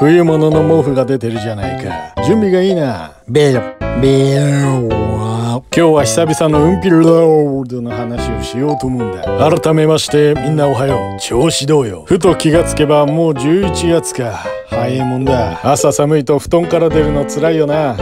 冬物の毛布が出てるじゃないか。準備がいいな。ベルベル今日は久々の運気ロードの話をしようと思うんだ。改めましてみんなおはよう。調子どうよ？ふと気がつけばもう11月か。早いもんだ。朝寒いと布団から出るの辛いよな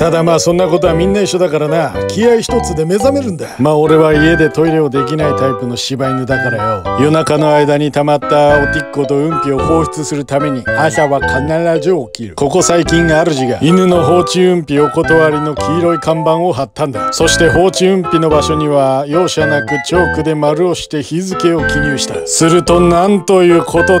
ただまあそんなことはみんな一緒だからな。気合一つで目覚めるんだ。まあ俺は家でトイレをできないタイプの柴犬だからよ。夜中の間に溜まったおティッコとうんぴを放出するために朝は必ず起きる。ここ最近主が犬の放置うんぴお断りの黄色い看板を貼ったんだ。そして放置うんぴの場所には容赦なくチョークで丸をして日付を記入した。するとなんということ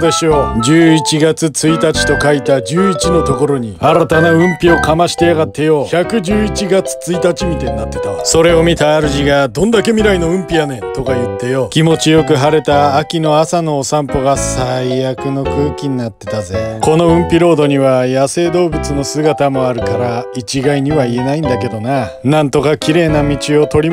でしょう。11月1日と書いた11のところに新たなうんぴをかましてやがってよ。111月1日みてになってた。わそれを見た主がどんだけ未来のうんぴやねんとか言ってよ。気持ちよく晴れた秋の朝のお散歩が最悪の空気になってたぜ。このうんぴロードには野生動物の姿もあるから一概には言えないんだけどな。なんとか綺麗な道を取り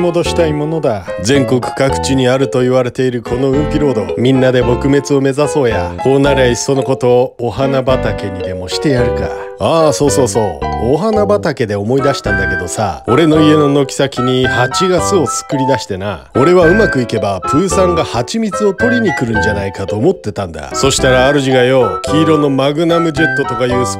戻したいものだ。全国各地にあると言われているこのうんぴロード。みんなで撲滅を目指そうや。こうなりゃいっそのことをお花畑にでもしてやるかああそうそうそう。お花畑で思い出したんだけどさ俺の家の軒先に蜂が巣を作り出してな。俺はうまくいけばプーさんが蜂蜜を取りに来るんじゃないかと思ってたんだ。そしたら主がよ黄色のマグナムジェットとかいうス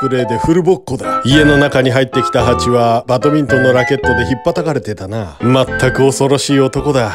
プレーでフルボッコだ。家の中に入ってきた蜂はバドミントンのラケットで引っ叩かれてたな。全く恐ろしい男だ。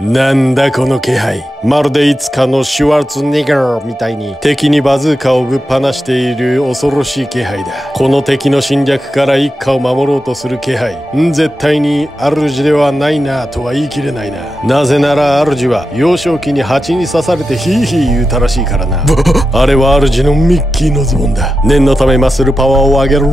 なんだこの気配。まるでいつかのシュワルツニガーみたいに敵にバズーカをぶっ放している恐ろしい気配だ。この敵の侵略から一家を守ろうとする気配。ん絶対に主ではないなとは言い切れないな。なぜなら主は幼少期に蜂に刺されてヒーヒー言うたらしいからな。あれは主のミッキーのズボンだ。念のためマッスルパワーを上げろ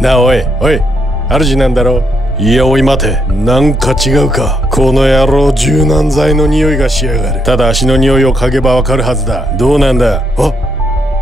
なあおいおい。主なんだろう。いやおい待て。なんか違うか。この野郎柔軟剤の匂いがしやがる。ただ足の匂いを嗅げばわかるはずだ。どうなんだ？あ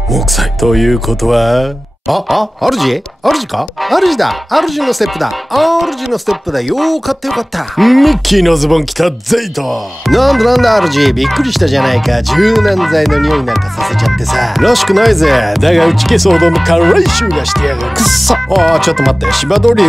もう臭いということは？あ、あ、主主か？主だ。主のステップだ。主のステップだ。よー買ってよかった。ミッキーのズボン着たぜいと。なんだなんだ主びっくりしたじゃないか。柔軟剤の匂いなんかさせちゃってさ。らしくないぜ。だが打ち消そうどの辛い臭がしてやがる。くっそ。ああちょっと待って。芝通り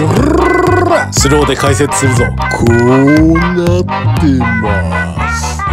スローで解説するぞ。こうなってます。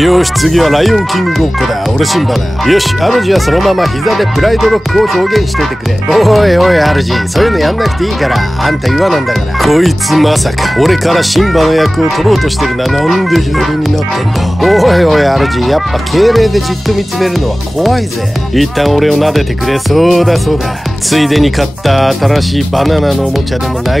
よし次はライオンキングごっこだ。俺シンバだ。よし主はそのまま膝でプライドロックを表現しててくれ。おいおい主そういうのやんなくていいから。あんた岩なんだから。こいつまさか俺からシンバの役を取ろうとしてるな。なんで左になったんだ？おいおい主やっぱ敬礼でじっと見つめるのは怖いぜ。一旦俺を撫でてくれ。そうだそうだ。ついでに買った新しいバナナのおもちゃでも投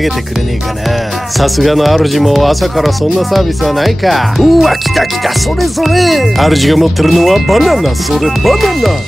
げてくれねえかな。さすがの主も朝からそんなサービスはないか。うわ来た来た。それそれ。主が持ってるのはバナナ。それバナ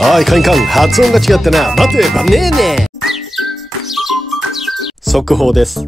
ナ。あいかんいかん発音が違ったな。待てバねえね速報です。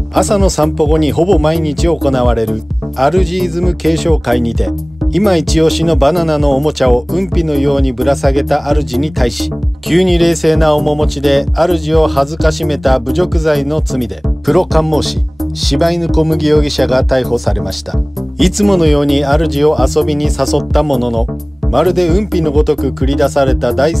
朝の散歩後にほぼ毎日行われるアルジーズム継承会にて今一押しのバナナのおもちゃを運皮のようにぶら下げた主に対し急に冷静な面持ちで主を恥ずかしめた侮辱罪の罪でプロ看護師柴犬小麦容疑者が逮捕されましたいつものように主を遊びに誘ったもののまるで運皮のごとく繰り出された大好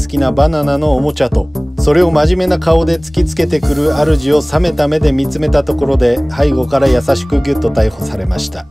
きなバナナのおもちゃとそれを真面目な顔で突きつけてくる主を冷めた目で見つめたところで背後から優しくギュッと逮捕されました。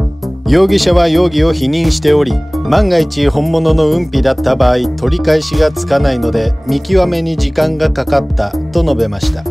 容疑者は容疑を否認しており万が一本物の運皮だった場合取り返しがつかないので見極めに時間がかかったと述べました。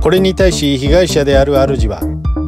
これに対し被害者である主は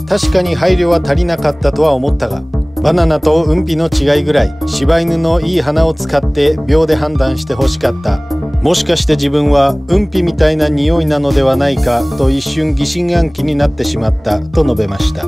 確かに配慮は足りなかったとは思ったがバナナと運皮の違いぐらい柴犬のいい花を使って秒で判断してほしかった。もしかして自分は運皮みたいな匂いなのではないかと一瞬疑心暗鬼になってしまったと述べました。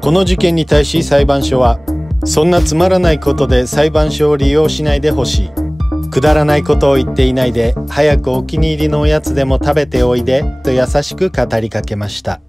この事件に対し裁判所はそんなつまらないことで裁判所を利用しないでほしい。くだらないことを言っていないで早くお気に入りのおやつでも食べておいでと優しく語りかけました。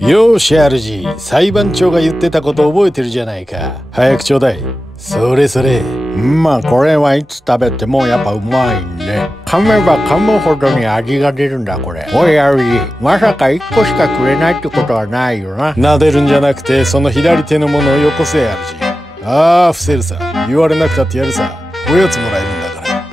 よーし主裁判長が言ってたこと覚えてるじゃないか。早くちょうだい。それそれ。まあこれはいつ食べてもやっぱうまいね。噛めば噛むほどに味が出るんだこれ。おい主まさか1個しか食えないってことはないよな。撫でるんじゃなくてその左手のものをよこせ主ああ伏せるさ。言われなくたってやるさ。おやつもらえる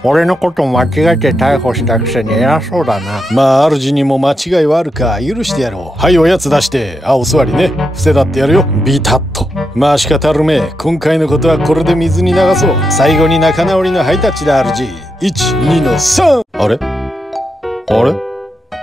俺のこと間違えて逮捕したくせに偉そうだな。まあ主にも間違いはあるか。許してやろう。はいおやつ出して。あお座りね。伏せだってやるよ。ビタッと。まあ仕方あるめ。今回のことはこれで水に流そう。最後に仲直りのハイタッチだ RG12 の3あれ？あれ？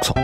草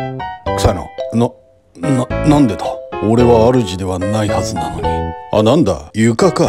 草野。な、な、なんでだ？俺は主ではないはずなのに。あなんだ？床か。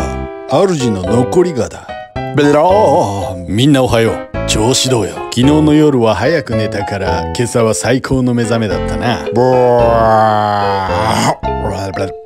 主の残りがだ。ベラーみんなおはよう。調子どうよ？昨日の夜は早く寝たから今朝は最高の目覚めだったな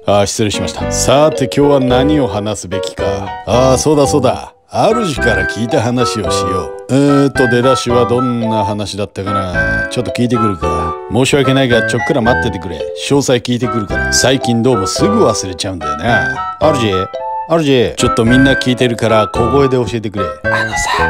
あ失礼しましたさて今日は何を話すべきか？ああそうだそうだ主から聞いた話をしよう。えーと、出だしはどんな話だったかな？ちょっと聞いてくるか。申し訳ないが、ちょっくら待っててくれ。詳細聞いてくるから。最近どうもすぐ忘れちゃうんだよな。主主ちょっとみんな聞いてるから小声で教えてくれ。あのさ、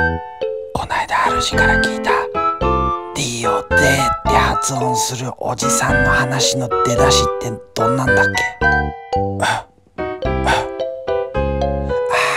こないだ主から聞いた。D をデーって発音するおじさんの話の出だしってどんなんだっけ？あ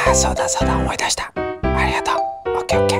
あそうだそうだ思い出した。ありがとう。オッケーオッケ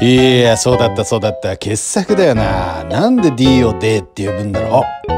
ー。いやそうだったそうだった。傑作だよな。なんで D を D って呼ぶんだろう？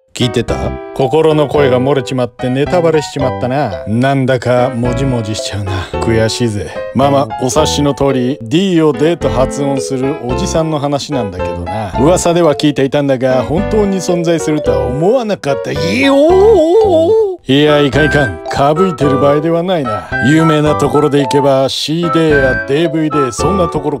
聞いてた？心の声が漏れちまってネタバレしちまったな。なんだかもじもじしちゃうな。悔しいぜ。ママお察しの通り D をデート発音するおじさんの話なんだけどな。噂では聞いていたんだが本当に存在するとは思わなかった。いよー。いやいかいかんかぶいてる場合ではないな。有名なところで行けば CD や DVD そんなところ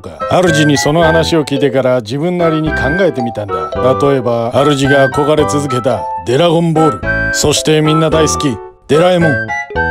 か。主にその話を聞いてから自分なりに考えてみたんだ。例えば主が憧れ続けたデラゴンボール。そしてみんな大好き。デラえもん。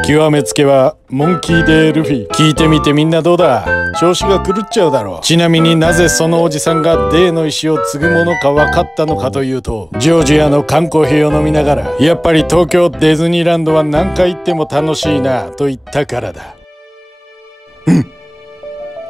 極めつけはモンキー・デ・ルフィ。聞いてみてみんなどうだ？調子が狂っちゃうだろう。ちなみになぜそのおじさんがデーの石を継ぐものか分かったのかというとジョージアの缶コーヒーを飲みながらやっぱり東京ディズニーランドは何回行っても楽しいなと言ったからだ。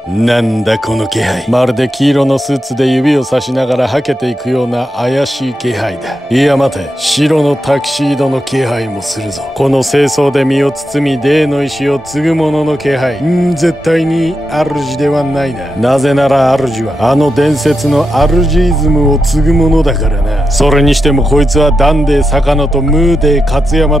なんだこの気配。まるで黄色のスーツで指をさしながらはけていくような怪しい気配だ。いや待て白のタキシードの気配もするぞ。この清掃で身を包み霊の石を継ぐ者の気配。ん絶対に主ではないな。なぜなら主はあの伝説のアルジイズムを継ぐ者だからな。それにしてもこいつはダンデー坂野とムーデー勝山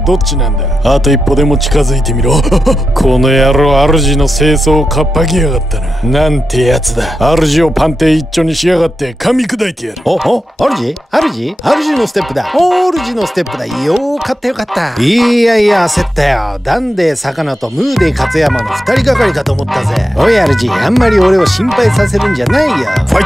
どっちなんだ。あと一歩でも近づいてみろ。この野郎主の清掃をかっぱきやがったな。なんてやつだ。主をパンテ一丁にしやがって噛み砕いてやる。おお主主主のステップだ。お主のステップだ。よかったよかった。いやいや焦ったよ。ダンデー魚とムーデー勝山の二人がかりかと思ったぜ。おい主あんまり俺を心配させるんじゃないよ。ファイ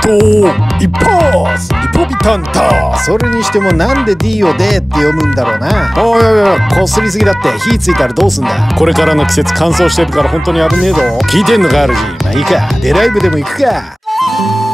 ト一発一歩ビタンタそれにしてもなんで D をデーって読むんだろうな。おいおいおいこすりすぎだって。火ついたらどうすんだ。これからの季節乾燥してるから本当に危ねえぞ。聞いてんのか主まあいいかデライブでも行くか。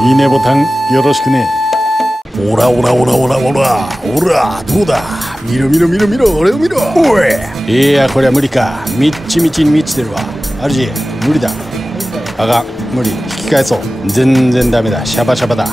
いいねボタンよろしくね。オラオラオラオラオラオラどうだ？見ろ見ろ見ろ見ろ。俺を見ろ。おい。いやこりゃ無理か。みっちみちに満ちてるわ。主無理だ。あが無理。引き返そう。全然ダメだ。シャバシャバだ。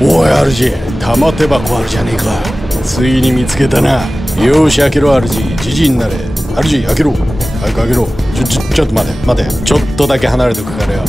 おい主玉手箱あるじゃねえか。ついに見つけたな。よし開けろ主じじになれ主開けろ。早く開けろ。ちょちょちょっと待て待て。ちょっとだけ離れてくからよ。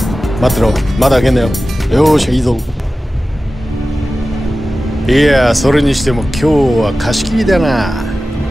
待ってろ。まだ開けんだよ。よーしいいぞ。いやそれにしても今日は貸し切りだな。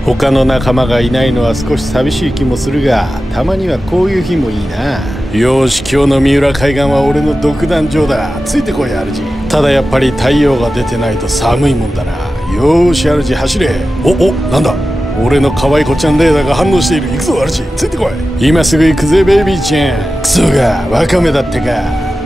他の仲間がいないのは少し寂しい気もするがたまにはこういう日もいいな。よし今日の三浦海岸は俺の独壇場だ。ついてこい主ただやっぱり太陽が出てないと寒いもんだな。よし主走れ。おおなんだ？俺の可愛い子ちゃんレーダーが反応している。行くぞ主ついてこい。今すぐ行くぜベイビーちゃん。クソがワカメだってか。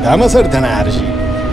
騙されたな主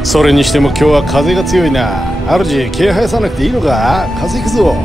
それにしても今日は風が強いな。主毛生やさなくていいのか？風邪ひくぞ。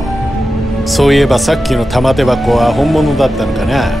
そういえばさっきの玉手箱は本物だったのかな？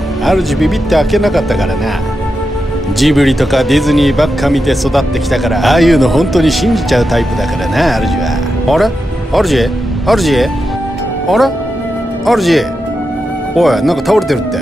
主ビビって開けなかったからな。ジブリとかディズニーばっか見て育ってきたからああいうの本当に信じちゃうタイプだからな主は。あれ？主主あれ？主おいなんか倒れてるって。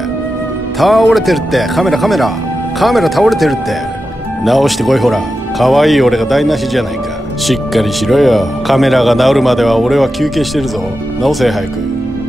倒れてるって。カメラカメラ。カメラ倒れてるって。直してこいほら。可愛い俺が台無しじゃないか。しっかりしろよ。カメラが治るまでは俺は休憩してるぞ。直せ早く。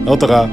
治ったか？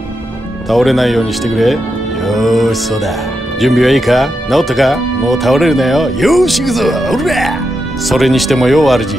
倒れないようにしてくれ。よーしそうだ。準備はいいか？治ったか？もう倒れるなよ。よーし行くぞ。おらそれにしてもよ主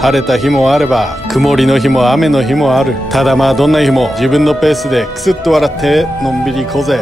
晴れた日もあれば曇りの日も雨の日もある。ただまあどんな日も自分のペースでクスッと笑ってのんびり行こうぜ。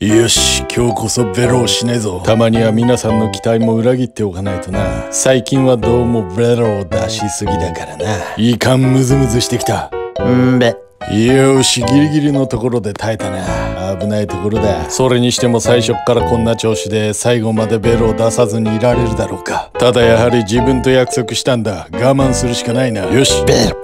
よし今日こそベロをしねえぞ。たまには皆さんの期待も裏切っておかないとな。最近はどうもベロを出しすぎだからな。いかんムズムズしてきた。んべよしギリギリのところで耐えたな危ないところだ。それにしても最初っからこんな調子で最後までベロを出さずにいられるだろうか。ただやはり自分と約束したんだ。我慢するしかないな。よし。ベ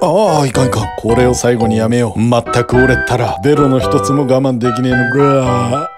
ロ。ああいかんいかん。これを最後にやめよう。全く折れたらベロの一つも我慢できねえの。か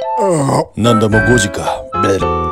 なんだもう5時か。ベロ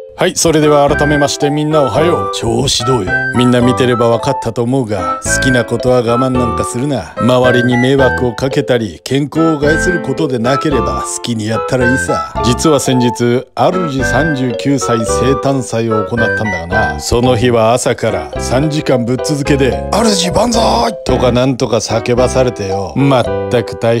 はいそれでは改めましてみんなおはよう。調子どうよ?みんな見てれば分かったと思うが好きなことは我慢なんかするな。周りに迷惑をかけたり健康を害することでなければ好きにやったらいいさ。実は先日主39歳生誕祭を行ったんだがな。その日は朝から3時間ぶっ続けで主万歳!とかなんとか叫ばされてよ。まったく大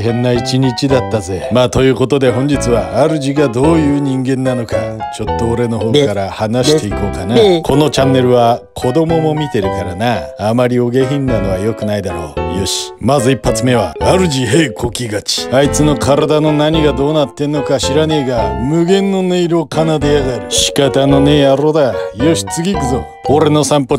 変な一日だったぜ。まあということで本日は主がどういう人間なのかちょっと俺の方から話していこうかな。このチャンネルは子供も見てるからな。あまりお下品なのは良くないだろう。よし。まず一発目は主平こきがち。あいつの体の何がどうなってんのか知らねえが無限の音色を奏でやがる。仕方のねえ野郎だ。よし次行くぞ俺の散歩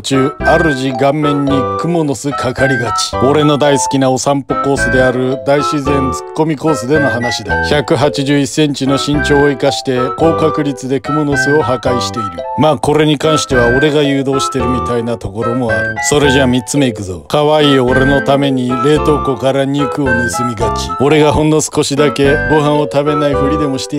中主顔面にクモの巣かかりがち。俺の大好きなお散歩コースである大自然ツッコミコースでの話だ。181センチの身長を生かして高確率でクモの巣を破壊している。まあこれに関しては俺が誘導してるみたいなところもある。それじゃあ3つ目いくぞ。可愛い俺のために冷凍庫から肉を盗みがち。俺がほんの少しだけご飯を食べないふりでもして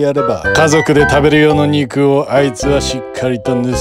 やれば家族で食べる用の肉をあいつはしっかりと盗んで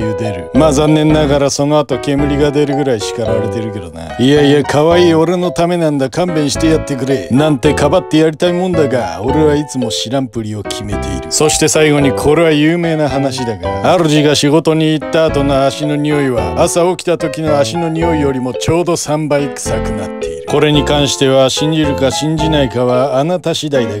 茹でる。まあ残念念ながらその後煙が出るぐらい叱られてるけどな。いやいや可愛い俺のためなんだ。勘弁してやってくれ。なんてかばってやりたいもんだが俺はいつも知らんぷりを決めている。そして最後にこれは有名な話だが主が仕事に行った後の足の匂いは朝起きた時の足の匂いよりもちょうど3倍臭くなっている。これに関しては信じるか信じないかはあなた次第だ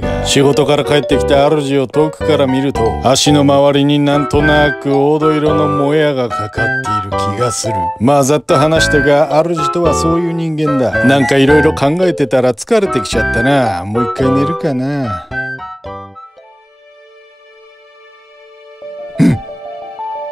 が仕事から帰ってきた主を遠くから見ると足の周りになんとなく黄土色のもやがかかっている気がする。まあざっと話したが主とはそういう人間だ。なんかいろいろ考えてたら疲れてきちゃったな。もう一回寝るかな。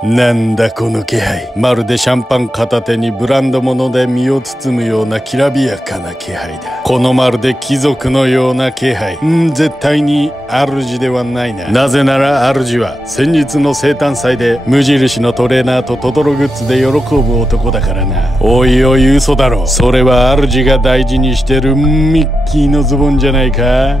なんだこの気配。まるでシャンパン片手にブランド物で身を包むようなきらびやかな気配だ。このまるで貴族のような気配。ん絶対に主ではないな。なぜなら主は先日の生誕祭で無印のトレーナーとトトログッズで喜ぶ男だからな。おいおい嘘だろ。それは主が大事にしてるミッキーのズボンじゃないか。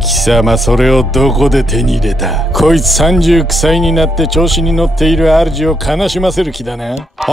貴様それをどこで手に入れた。こいつ39歳になって調子に乗っている主を悲しませる気だなあ、あ、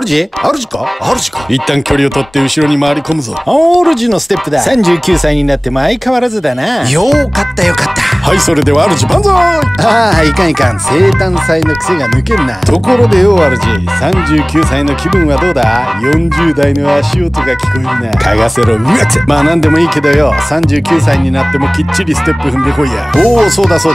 主主か？主か？一旦距離を取って後ろに回り込むぞ。主のステップだ。39歳になっても相変わらずだな。よかったよかった。はいそれでは主万歳。ああいかんいかん。生誕祭の癖が抜けるな。ところでよ主39歳の気分はどうだ？40代の足音が聞こえるな。嗅がせろうわっまあなんでもいいけどよ。39歳になってもきっちりステップ踏んでこいや。おおそうだそう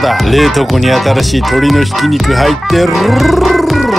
だ。冷凍庫に新しい鶏のひき肉入ってる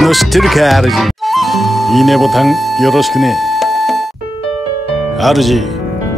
の知ってるか主いいねボタンよろしくね。主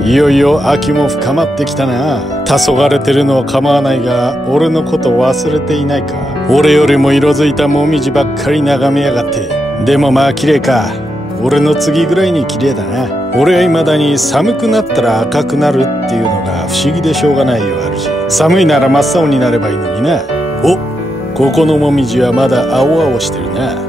いよいよ秋も深まってきたな。黄昏てるのは構わないが俺のこと忘れていないか。俺よりも色づいたもみじばっかり眺めやがって。でもまあ綺麗か。俺の次ぐらいに綺麗だな。俺は未だに寒くなったら赤くなるっていうのが不思議でしょうがないよ主寒いなら真っ青になればいいのにな。おここのもみじはまだ青々してるな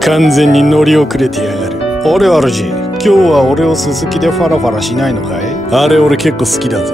完全に乗り遅れてやがるあれ主今日は俺をすすきでファラファラしないのかい？あれ俺結構好きだぜ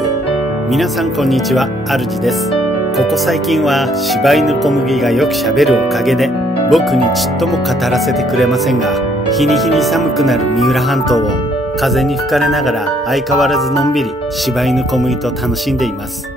皆さんこんにちは、主です。ここ最近は柴犬小麦がよく喋るおかげで僕にちっとも語らせてくれませんが、日に日に寒くなる三浦半島を風に吹かれながら相変わらずのんびり柴犬小麦と楽しんでいます。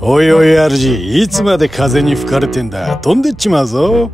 おいおい主いつまで風に吹かれてんだ？飛んでっちまうぞ。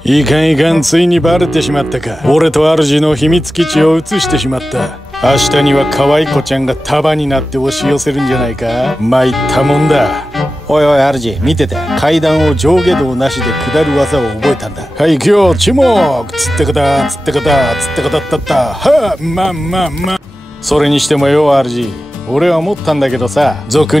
いかんいかんついにバレてしまったか。俺と主の秘密基地を移してしまった。明日には可愛い子ちゃんが束になって押し寄せるんじゃないか。参ったもんだ。おいおい主見てて。階段を上下動なしで下る技を覚えたんだ。はい行くよ注目。つって方つって方つって方ったった。はあまあまあまあ。それにしてもよ主俺は思ったんだけどさ俗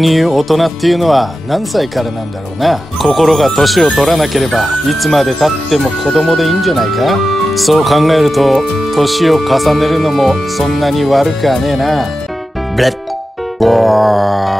に言う大人っていうのは何歳からなんだろうな。心が年を取らなければいつまでたっても子供でいいんじゃないか。そう考えると年を重ねるのもそんなに悪くはねえな。ブレッわ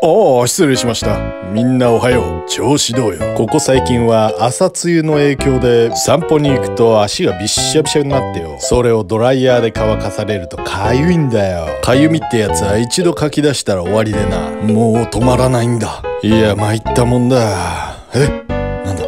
あおお失礼しました。みんなおはよう。調子どうよ。ここ最近は朝露の影響で散歩に行くと足がびっしゃびしゃになってよ。それをドライヤーで乾かされるとかゆいんだよ。かゆみってやつは一度書き出したら終わりでな。もう止まらないんだ。いや参ったもんだ。えなんだ？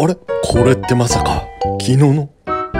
あれ？これってまさか？昨日の？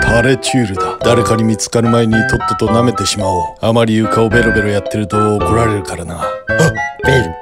タレチュールだ。誰かに見つかる前にとっとと舐めてしまおう。あまり床をベロベロやってると怒られるからな。あっ！ベル。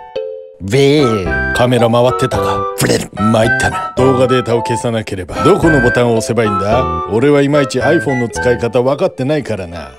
ベルカメラ回ってたか？ブレル参ったな。動画データを消さなければ。どこのボタンを押せばいいんだ？俺はいまいち iPhone の使い方分かってないからな。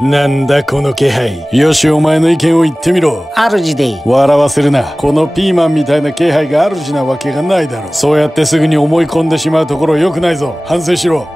うん。なんだこの気配？よしお前の意見を言ってみろ。主で。笑わせるな。このピーマンみたいな気配が主なわけがないだろう。そうやってすぐに思い込んでしまうところ良くないぞ。反省しろ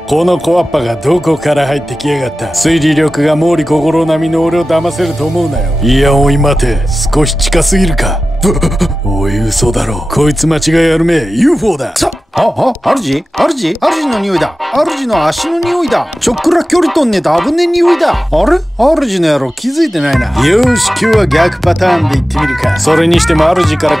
この小アッパがどこから入ってきやがった？推理力が毛利心並みの俺を騙せると思うなよ。いやおい待て。少し近すぎるか？おい嘘だろ。こいつ間違いあるめ UFO だ。さあ、あ、主主主の匂いだ。主の足の匂いだ。ちょっくら距離とんねえと危ねえ匂いだ。あれ？主の野郎気づいてないな。よし今日は逆パターンで言ってみるか。それにしても主から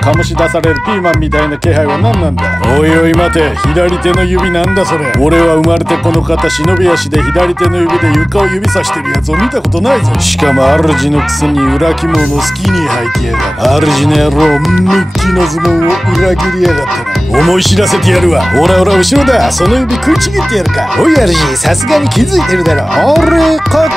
醸し出されるピーマンみたいな気配は何なんだ？おいおい待て。左手の指なんだそれ。俺は生まれてこの方忍び足で左手の指で床を指さしてるやつを見たことないぞ。しかも主のくせに裏肝のスキニー履いてやがる主の野郎ムッキのズボンを裏切りやがったな。思い知らせてやる。わ。オラオラ後ろだ。その指食いちぎってやるか。おい主さすがに気づいてるだろ。あれ？カー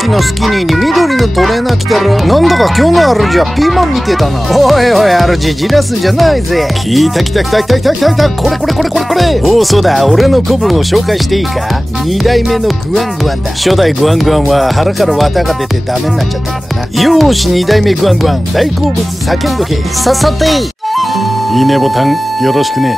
キのスキニーに緑のトレーナー着てるなんだか今日の主はピーマンみてえだな。おいおい主じらすんじゃないぜ。来た来た来た来た来た来た来た。これこれこれこれこれ。おおそうだ。俺の子分を紹介していいか？二代目のグワングワンだ。初代グワングワンは腹から綿が出てダメになっちゃったからな。よーし二代目グワングワン。大好物叫んどけ。ささていいねボタン。よろしくね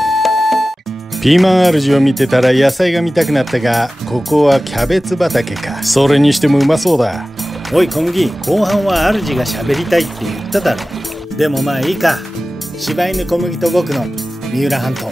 ピーマン主を見てたら野菜が見たくなったがここはキャベツ畑か。それにしてもうまそうだ。おい小麦後半は主が喋りたいって言っただろ。でもまあいいか。柴犬小麦と僕の三浦半島。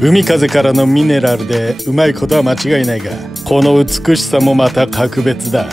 海風からのミネラルでうまいことは間違いないがこの美しさもまた格別だ。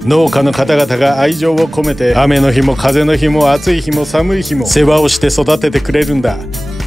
農家の方々が愛情を込めて雨の日も風の日も暑い日も寒い日も世話をして育ててくれるんだ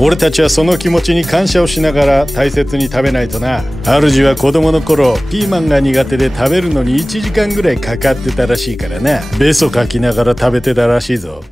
俺たちはその気持ちに感謝をしながら大切に食べないとな。主は子供の頃ピーマンが苦手で食べるのに1時間ぐらいかかってたらしいからな。ベソかきながら食べてたらしいぞ。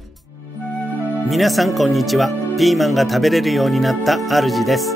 皆さんこんにちは。ピーマンが食べれるようになった主です。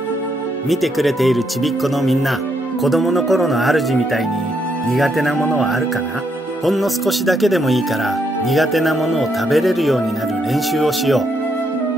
見てくれているちびっこのみんな。子供の頃の主みたいに苦手なものはあるかな？ほんの少しだけでもいいから苦手なものを食べれるようになる練習をしよ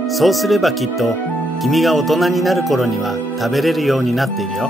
う。そうすればきっと君が大人になる頃には食べれるようになっているよ。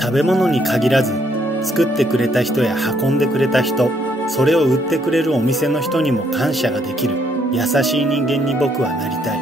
食べ物に限らず作ってくれた人や運んでくれた人それを売ってくれるお店の人にも感謝ができる優しい人間に僕はなりた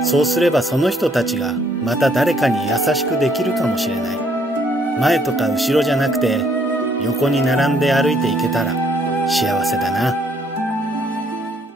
い。そうすればその人たちがまた誰かに優しくできるかもしれない。前とか後ろじゃなくて横に並んで歩いていけたら幸せだな。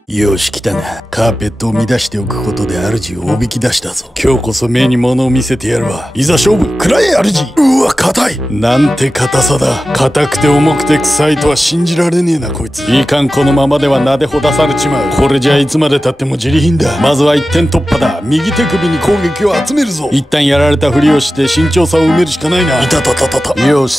よし来たな。カーペットを乱しておくことで主をおびき出したぞ。今日こそ目に物を見せてやるわ。いざ勝負食らえ主うわ硬い。なんて硬さだ。硬くて重くて臭いとは信じられねえなこいつ。いかんこのままではなでほだされちまう。これじゃいつまでたっても自利品だ。まずは一点突破だ。右手首に攻撃を集めるぞ。一旦やられたふりをして慎重さを埋めるしかないな。いたたたたた。よし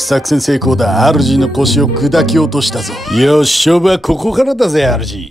作戦成功だ。主の腰を砕き落としたぞ。よし勝負はここからだぜ主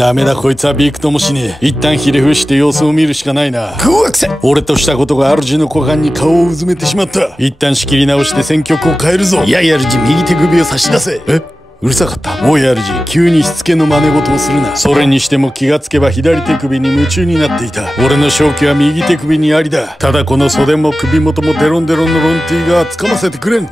ダメだこいつはビクともしねえ。一旦ひれ伏して様子を見るしかないな。くわくせ。俺としたことが主の股間に顔をうずめてしまった。一旦仕切り直して戦局を変えるぞ。いやいや主右手首を差し出せ。え？うるさかった。おい主急にしつけの真似事をするな。それにしても気がつけば左手首に夢中になっていた。俺の正気は右手首にありだ。ただこの袖も首元もデロンデロンのロンティーがつかませてくれん。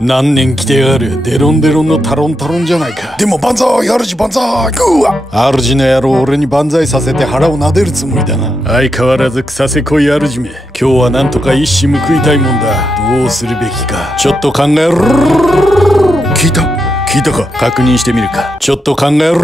何年来てやがる。デロンデロンのタロンタロンじゃないか。でも万歳主万歳グーわ主の野郎俺に万歳させて腹を撫でるつもりだな。相変わらず草せこい主め。今日はなんとか一矢報いたいもんだ。どうするべきか。ちょっと考える聞いた聞いたか？確認してみるか。ちょっと考える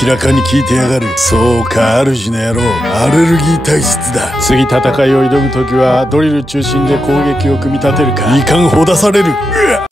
明らかに聞いてやがる。そうか主の野郎。アレルギー体質だ。次戦いを挑む時はドリル中心で攻撃を組み立てるか。いかんほだされる。うわ